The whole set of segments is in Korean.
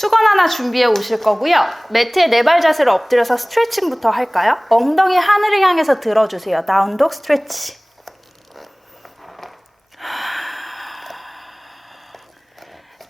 수건 하나 준비해 오실 거고요. 매트에 네 발 자세로 엎드려서 스트레칭부터 할까요? 엉덩이 하늘을 향해서 들어주세요. 다운독 스트레치.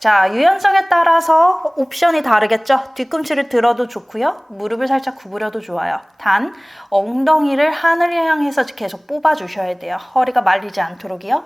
자, 유연성에 따라서 옵션이 다르겠죠? 뒤꿈치를 들어도 좋고요. 무릎을 살짝 구부려도 좋아요. 단, 엉덩이를 하늘을 향해서 계속 뽑아주셔야 돼요. 허리가 말리지 않도록이요.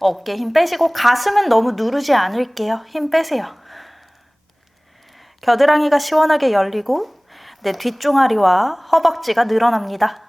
어깨 힘 빼시고 가슴은 너무 누르지 않을게요. 힘 빼세요. 겨드랑이가 시원하게 열리고 내 뒷종아리와 허벅지가 늘어납니다.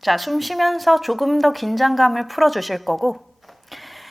자, 숨 쉬면서 조금 더 긴장감을 풀어 주실 거고,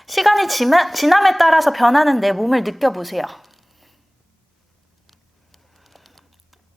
시간이 지마, 지남에 따라서 변하는 내 몸을 느껴보세요.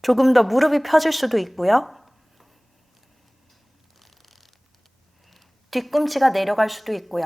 조금 더 무릎이 펴질 수도 있고요. 뒤꿈치가 내려갈 수도 있고요.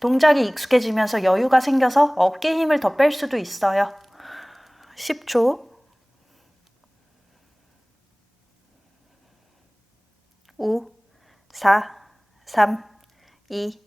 동작이 익숙해지면서 여유가 생겨서 어깨 힘을 더 뺄 수도 있어요. 10초. 5, 4, 3, 2,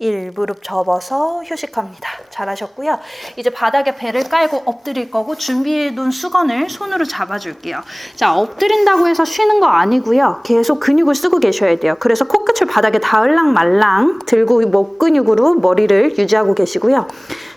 1. 무릎 접어서 휴식합니다. 잘하셨고요. 이제 바닥에 배를 깔고 엎드릴 거고 준비해둔 수건을 손으로 잡아줄게요. 자, 엎드린다고 해서 쉬는 거 아니고요. 계속 근육을 쓰고 계셔야 돼요. 그래서 코끝을 바닥에 닿을랑 말랑 들고 목 근육으로 머리를 유지하고 계시고요.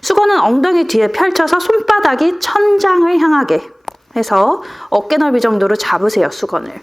수건은 엉덩이 뒤에 펼쳐서 손바닥이 천장을 향하게 해서 어깨 넓이 정도로 잡으세요, 수건을.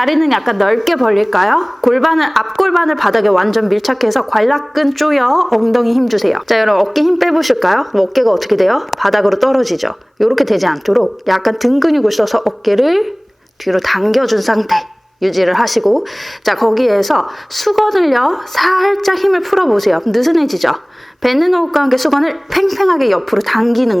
다리는 약간 넓게 벌릴까요? 골반을 앞골반을 바닥에 완전 밀착해서 관략근 조여 엉덩이 힘 주세요. 자, 여러분 어깨 힘 빼보실까요? 어깨가 어떻게 돼요? 바닥으로 떨어지죠. 이렇게 되지 않도록 약간 등 근육을 써서 어깨를 뒤로 당겨준 상태 유지를 하시고 자 거기에서 수건을요 살짝 힘을 풀어보세요. 느슨해지죠. 뱉는 호흡과 함께 수건을 팽팽하게 옆으로 당기는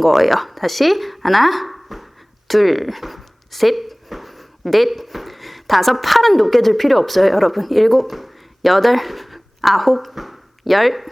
거예요. 다시 하나 둘셋넷 다섯, 팔은 높게 들 필요 없어요, 여러분. 일곱, 여덟, 아홉, 열,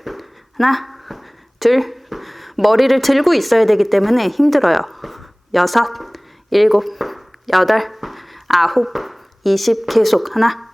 하나, 둘. 머리를 들고 있어야 되기 때문에 힘들어요. 여섯, 일곱, 여덟, 아홉, 이십, 계속. 하나.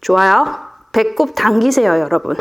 좋아요. 배꼽 당기세요, 여러분.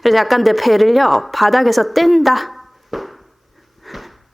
그래서 약간 내 배를요, 바닥에서 뗀다.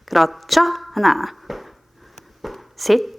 그렇죠? 하나, 셋,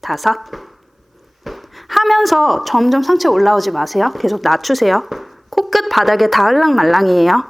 다섯, 하면서 점점 상체 올라오지 마세요. 계속 낮추세요. 코끝 바닥에 닿을랑 말랑이에요.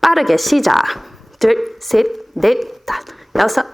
빠르게 시작. 둘, 셋, 넷, 다섯, 여섯.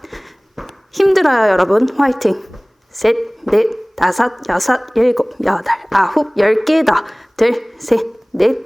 힘들어요, 여러분. 화이팅. 셋, 넷, 다섯, 여섯, 일곱, 여덟, 아홉, 열 개 더. 둘, 셋, 넷,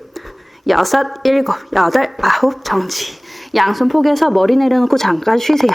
여섯, 일곱, 여덟, 아홉, 정지. 양손 포개서 머리 내려놓고 잠깐 쉬세요.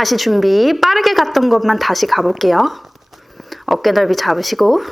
다시 준비. 빠르게 갔던 것만 다시 가볼게요. 어깨 넓이 잡으시고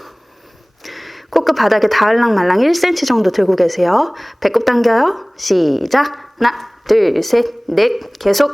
코끝 바닥에 닿을랑 말랑 1cm 정도 들고 계세요. 배꼽 당겨요. 시작. 하나, 둘, 셋, 넷. 계속.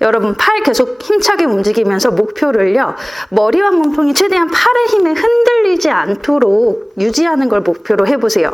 여러분 팔 계속 힘차게 움직이면서 목표를요. 머리와 몸통이 최대한 팔의 힘에 흔들리지 않도록 유지하는 걸 목표로 해보세요.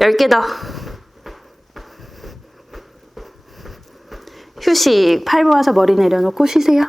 10개 더. 휴식. 팔 모아서 머리 내려놓고 쉬세요.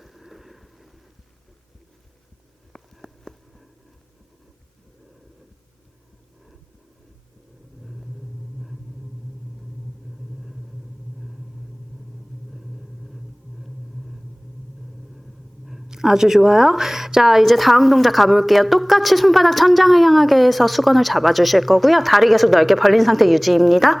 아주 좋아요. 자, 이제 다음 동작 가볼게요. 똑같이 손바닥 천장을 향하게 해서 수건을 잡아주실 거고요. 다리 계속 넓게 벌린 상태 유지입니다.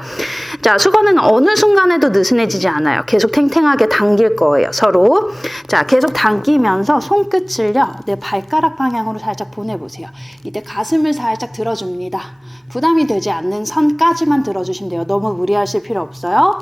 자, 수건은 어느 순간에도 느슨해지지 않아요. 계속 탱탱하게 당길 거예요. 서로. 자, 계속 당기면서 손끝을요. 내 발가락 방향으로 살짝 보내보세요. 이때 가슴을 살짝 들어줍니다. 부담이 되지 않는 선까지만 들어주시면 돼요. 너무 무리하실 필요 없어요.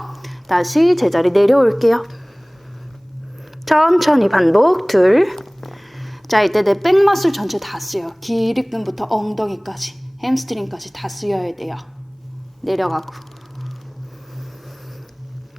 다시 제자리 내려올게요. 천천히 반복 둘. 자 이때 내 백마슬 전체 다 쓰여. 기립근부터 엉덩이까지 햄스트링까지 다 쓰여야 돼요. 내려가고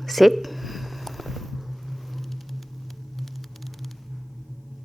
셋.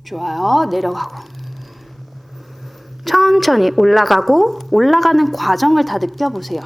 좋아요. 내려가고. 천천히 올라가고 올라가는 과정을 다 느껴보세요.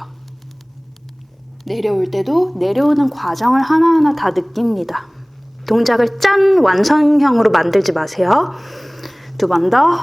내려올 때도 내려오는 과정을 하나하나 다 느낍니다. 동작을 짠 완성형으로 만들지 마세요. 두 번 더.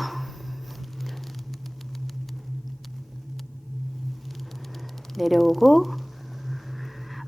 내려오고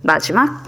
마지막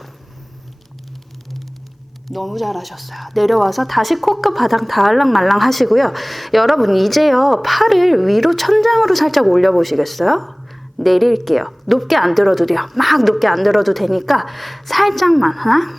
너무 잘하셨어요. 내려와서 다시 코끝 바닥 다알랑 말랑 하시고요. 여러분 이제요 팔을 위로 천장으로 살짝 올려보시겠어요? 내릴게요. 높게 안 들어도 돼요. 막 높게 안 들어도 되니까 살짝만 하나,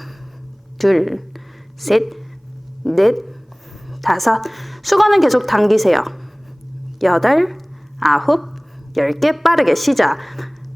둘, 셋, 넷, 다섯. 수건은 계속 당기세요. 여덟, 아홉, 열 개 빠르게 시작.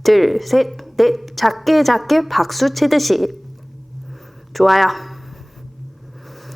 둘, 셋, 넷. 작게 작게 박수 치듯이. 좋아요.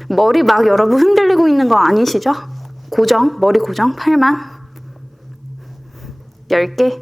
머리 막 여러분 흔들리고 있는 거 아니시죠? 고정, 머리 고정, 팔만. 10개,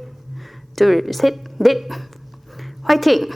둘, 셋, 넷. 화이팅!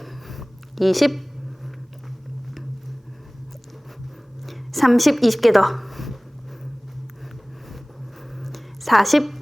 20, 30, 20개 더. 40,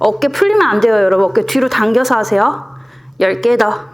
어깨 풀리면 안 돼요, 여러분. 어깨 뒤로 당겨서 하세요. 10개 더.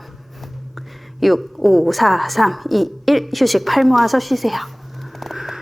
6, 5, 4, 3, 2, 1 휴식 팔 모아서 쉬세요.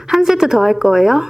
한 세트 더 할 거예요.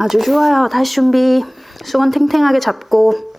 아주 좋아요. 다시 준비. 수건 탱탱하게 잡고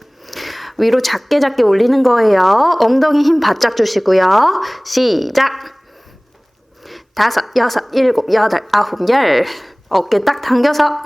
위로 작게 작게 올리는 거예요. 엉덩이 힘 바짝 주시고요. 시작! 다섯, 여섯, 일곱, 여덟, 아홉, 열. 어깨 딱 당겨서.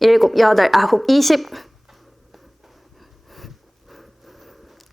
일곱, 여덟, 아홉, 이십.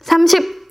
삼십.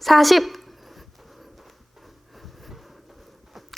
사십.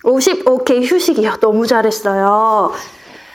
오십. 오케이, 휴식이요. 너무 잘했어요.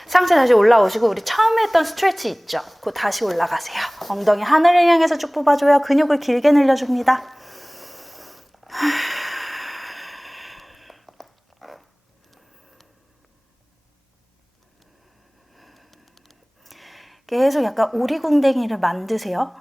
상체 다시 올라오시고 우리 처음에 했던 스트레치 있죠? 그거 다시 올라가세요. 엉덩이 하늘을 향해서 쭉 뽑아줘요. 근육을 길게 늘려줍니다. 계속 약간 오리궁뎅이를 만드세요.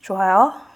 좋아요.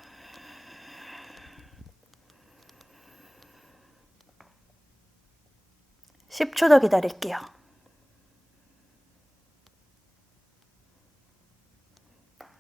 (10초) 더 기다릴게요.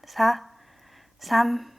(4) (3)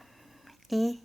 (2)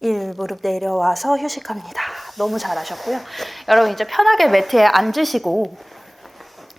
1 무릎 내려와서 휴식합니다. 너무 잘하셨고요. 여러분 이제 편하게 매트에 앉으시고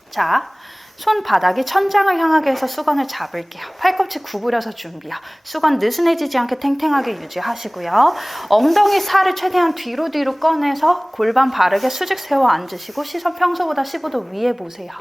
자 손바닥이 천장을 향하게 해서 수건을 잡을게요. 팔꿈치 구부려서 준비요. 수건 느슨해지지 않게 탱탱하게 유지하시고요. 엉덩이 살을 최대한 뒤로 뒤로 꺼내서 골반 바르게 수직 세워 앉으시고 시선 평소보다 15도 위에 보세요.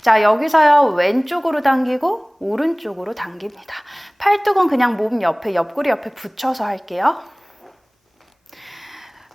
자 여기서요 왼쪽으로 당기고 오른쪽으로 당깁니다. 팔뚝은 그냥 몸 옆에 옆구리 옆에 붙여서 할게요.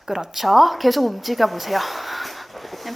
그렇죠. 계속 움직여 보세요.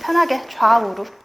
편하게 좌우로.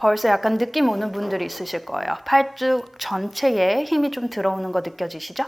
벌써 약간 느낌 오는 분들이 있으실 거예요. 팔뚝 전체에 힘이 좀 들어오는 거 느껴지시죠?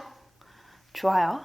좋아요.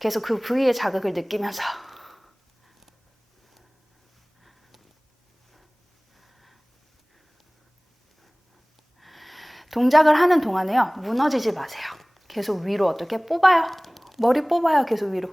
계속 그 부위의 자극을 느끼면서 동작을 하는 동안에요. 무너지지 마세요. 계속 위로 어떻게 뽑아요. 머리 뽑아요. 계속 위로.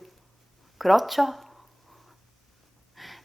그렇죠.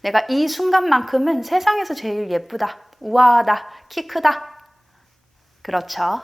내가 이 순간만큼은 세상에서 제일 예쁘다. 우아하다. 키 크다. 그렇죠.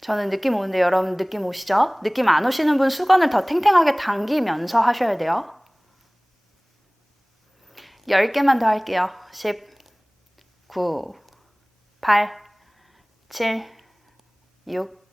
저는 느낌 오는데 여러분 느낌 오시죠? 느낌 안 오시는 분 수건을 더 탱탱하게 당기면서 하셔야 돼요. 10개만 더 할게요. 10, 9, 8, 7, 6,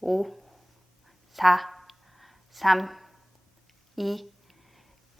5, 4, 3, 2,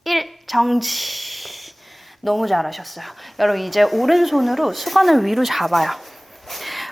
1 정지. 너무 잘하셨어요. 여러분 이제 오른손으로 수건을 위로 잡아요.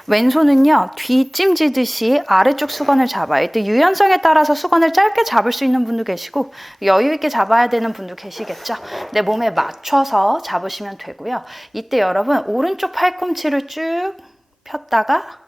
왼손은요, 뒷찜지듯이 아래쪽 수건을 잡아요. 이때 유연성에 따라서 수건을 짧게 잡을 수 있는 분도 계시고, 여유있게 잡아야 되는 분도 계시겠죠? 내 몸에 맞춰서 잡으시면 되고요. 이때 여러분, 오른쪽 팔꿈치를 쭉 폈다가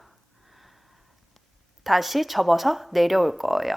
다시 접어서 내려올 거예요.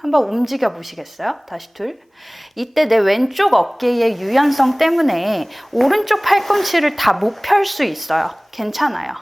한번 움직여 보시겠어요? 다시 둘. 이때 내 왼쪽 어깨의 유연성 때문에 오른쪽 팔꿈치를 다 못 펼 수 있어요. 괜찮아요.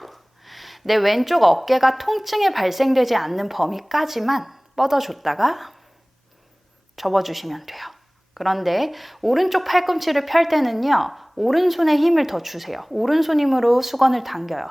내 왼쪽 어깨가 통증이 발생되지 않는 범위까지만 뻗어줬다가 접어주시면 돼요. 그런데 오른쪽 팔꿈치를 펼 때는요, 오른손에 힘을 더 주세요. 오른손 힘으로 수건을 당겨요.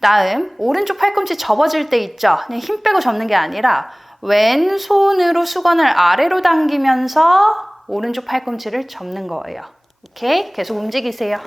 다음, 오른쪽 팔꿈치 접어질 때 있죠? 힘 빼고 접는 게 아니라 왼손으로 수건을 아래로 당기면서 오른쪽 팔꿈치를 접는 거예요. 오케이? 계속 움직이세요.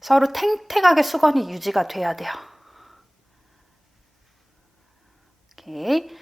서로 탱탱하게 수건이 유지가 돼야 돼요. 오케이.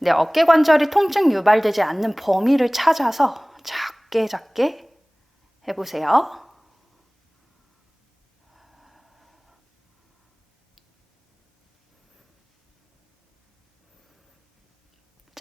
네, 어깨 관절이 통증 유발되지 않는 범위를 찾아서 작게 작게 해보세요.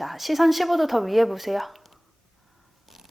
자, 시선 15도 더 위에 보세요.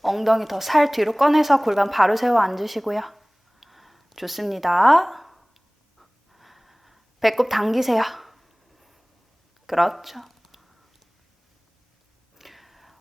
엉덩이 더 살 뒤로 꺼내서 골반 바로 세워 앉으시고요. 좋습니다. 배꼽 당기세요. 그렇죠.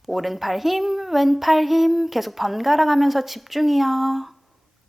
오른팔 힘, 왼팔 힘 계속 번갈아 가면서 집중이요.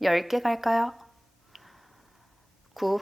10개 갈까요? 9,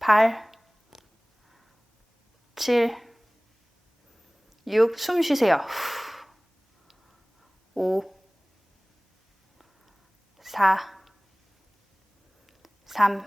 8, 7, 6, 숨 쉬세요. 5, 4, 3,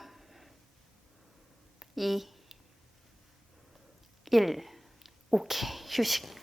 2, 1. 오케이. 휴식.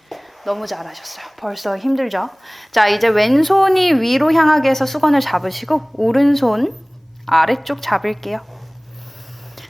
너무 잘하셨어요. 벌써 힘들죠? 자, 이제 왼손이 위로 향하게 해서 수건을 잡으시고, 오른손 아래쪽 잡을게요.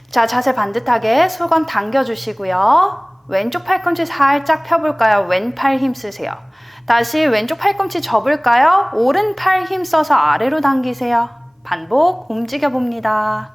자, 자세 반듯하게 수건 당겨주시고요. 왼쪽 팔꿈치 살짝 펴볼까요? 왼팔 힘 쓰세요. 다시 왼쪽 팔꿈치 접을까요? 오른팔 힘 써서 아래로 당기세요. 반복 움직여 봅니다.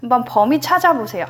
한번 범위 찾아보세요.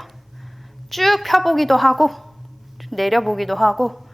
쭉 펴보기도 하고 내려보기도 하고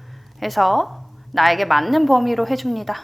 해서 나에게 맞는 범위로 해줍니다.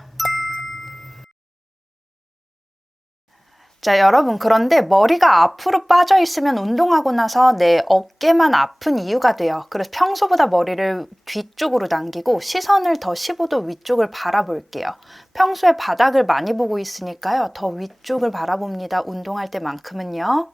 자, 여러분, 그런데 머리가 앞으로 빠져 있으면 운동하고 나서 내 어깨만 아픈 이유가 돼요. 그래서 평소보다 머리를 뒤쪽으로 당기고 시선을 더 15도 위쪽을 바라볼게요. 평소에 바닥을 많이 보고 있으니까요. 더 위쪽을 바라봅니다. 운동할 때만큼은요.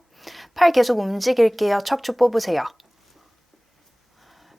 팔 계속 움직일게요. 척추 뽑으세요.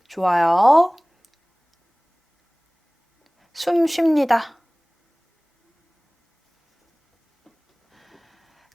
좋아요. 숨 쉽니다.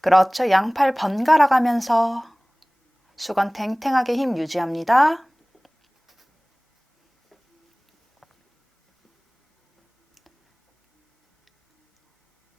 그렇죠. 양팔 번갈아 가면서 수건 탱탱하게 힘 유지합니다.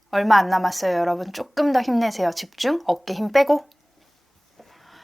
얼마 안 남았어요, 여러분. 조금 더 힘내세요. 집중. 어깨 힘 빼고.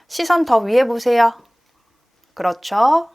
시선 더 위에 보세요. 그렇죠.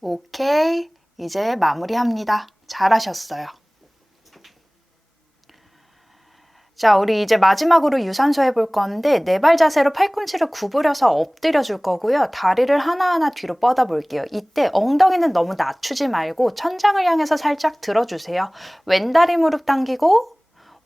오케이. 이제 마무리합니다. 잘하셨어요. 자, 우리 이제 마지막으로 유산소 해볼 건데, 네 발 자세로 팔꿈치를 구부려서 엎드려 줄 거고요. 다리를 하나하나 뒤로 뻗어 볼게요. 이때 엉덩이는 너무 낮추지 말고 천장을 향해서 살짝 들어주세요. 왼다리 무릎 당기고,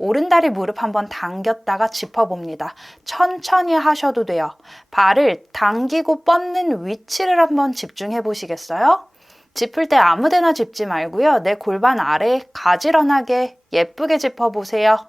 오른다리 무릎 한번 당겼다가 짚어봅니다. 천천히 하셔도 돼요. 발을 당기고 뻗는 위치를 한번 집중해 보시겠어요? 짚을 때 아무데나 짚지 말고요. 내 골반 아래 가지런하게 예쁘게 짚어보세요.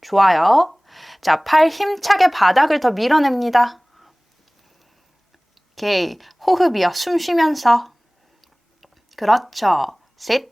좋아요. 자, 팔 힘차게 바닥을 더 밀어냅니다. 오케이. 호흡이요. 숨 쉬면서. 그렇죠. 셋,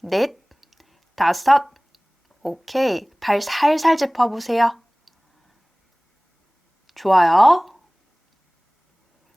넷, 다섯. 오케이. 발 살살 짚어보세요. 좋아요.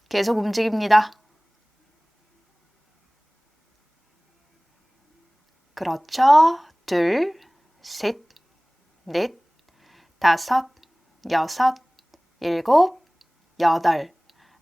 계속 움직입니다. 그렇죠. 둘, 셋, 넷, 다섯, 여섯, 일곱, 여덟,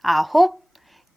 아홉,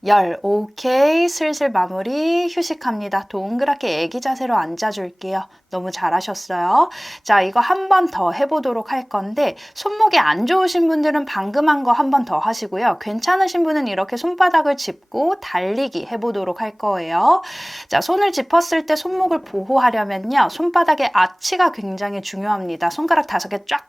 열. 오케이. 슬슬 마무리. 휴식합니다. 동그랗게 애기 자세로 앉아줄게요. 너무 잘하셨어요. 자, 이거 한 번 더 해보도록 할 건데, 손목이 안 좋으신 분들은 방금 한 거 한 번 더 하시고요. 괜찮으신 분은 이렇게 손바닥을 짚고 달리기 해보도록 할 거예요. 자, 손을 짚었을 때 손목을 보호하려면요. 손바닥의 아치가 굉장히 중요합니다. 손가락 다섯 개 쫙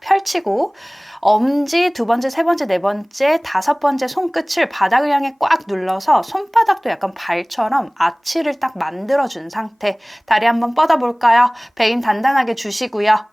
펼치고, 엄지 두 번째, 세 번째, 네 번째, 다섯 번째 손끝을 바닥을 향해 꽉 눌러서 손바닥도 약간 발처럼 아치를 딱 만들어준 상태. 다리 한번 뻗어볼까요? 배인 단단하게 주시고요.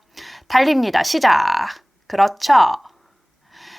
달립니다. 시작. 그렇죠.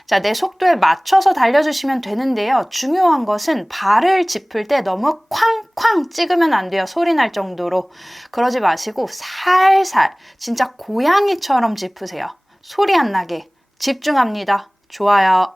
자, 내 속도에 맞춰서 달려주시면 되는데요. 중요한 것은 발을 짚을 때 너무 쾅쾅 찍으면 안 돼요. 소리 날 정도로. 그러지 마시고 살살, 진짜 고양이처럼 짚으세요. 소리 안 나게. 집중합니다. 좋아요.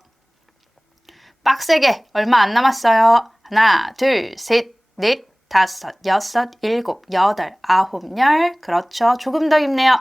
빡세게. 얼마 안 남았어요. 하나, 둘, 셋, 넷, 다섯, 여섯, 일곱, 여덟, 아홉, 열. 그렇죠. 조금 더 힘내요.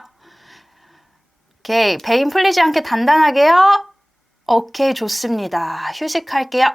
오케이. 배인 풀리지 않게 단단하게요. 오케이, 좋습니다. 휴식할게요.